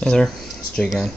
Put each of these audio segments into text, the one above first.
Hey there, it's Jay-gon.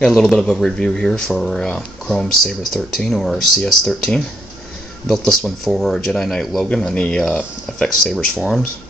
Got a little bit of a review here for uh, Chrome Saber 13 or CS13. Built this one for Jedi Knight Logan on the uh, FX Sabers forums.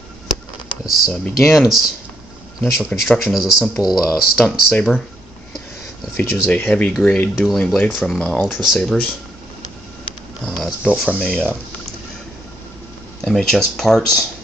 This uh, began its initial construction as a simple uh, stunt saber that features a heavy grade dueling blade from uh, Ultra Sabers. Uh, it's built from a MHS parts.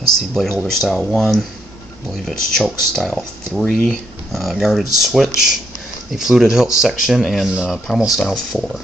That's the blade holder style 1 I believe it's choke style 3, uh, guarded switch, the fluted hilt section, and uh, pommel style 4.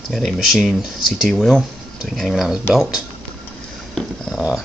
He's got a machine CT wheel so you can hang it on his belt, uh,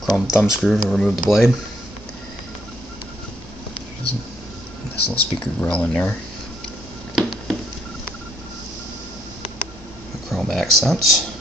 chrome thumb screw to remove the blade. There's a nice little speaker grill in there. Chrome accents.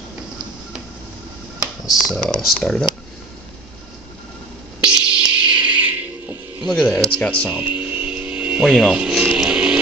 Let's uh, start it up. Look at that, it's got sound. Do you know?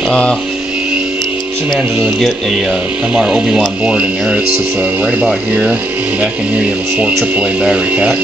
Uh, she managed to get a uh, MR Obi-Wan board in there. It's, uh, right about here. Back in here you have a 4 AAA battery pack.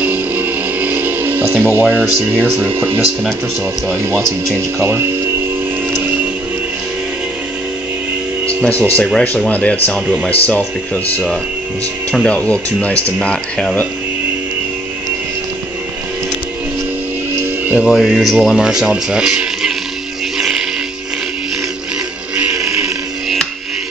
Nothing but wires through here for a quick disconnector, so if uh, he wants he can change the color. It's a nice little saber. I actually wanted to add sound to it myself because uh, it turned out a little too nice to not have it. They have all your usual MR sound effects.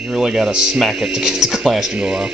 You really gotta smack it to get the clash to go off.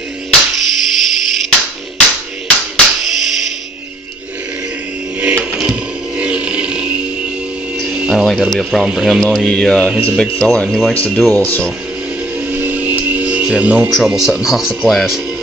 I don't think that'll be a problem for him though. He uh, he's a big fella and he likes to duel, so should have no trouble setting off the clash.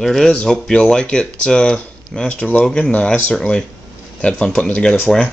There it is. Hope you like it, uh, Master Logan. Uh, I certainly had fun putting it together for you.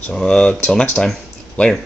So, uh, till next time. Later.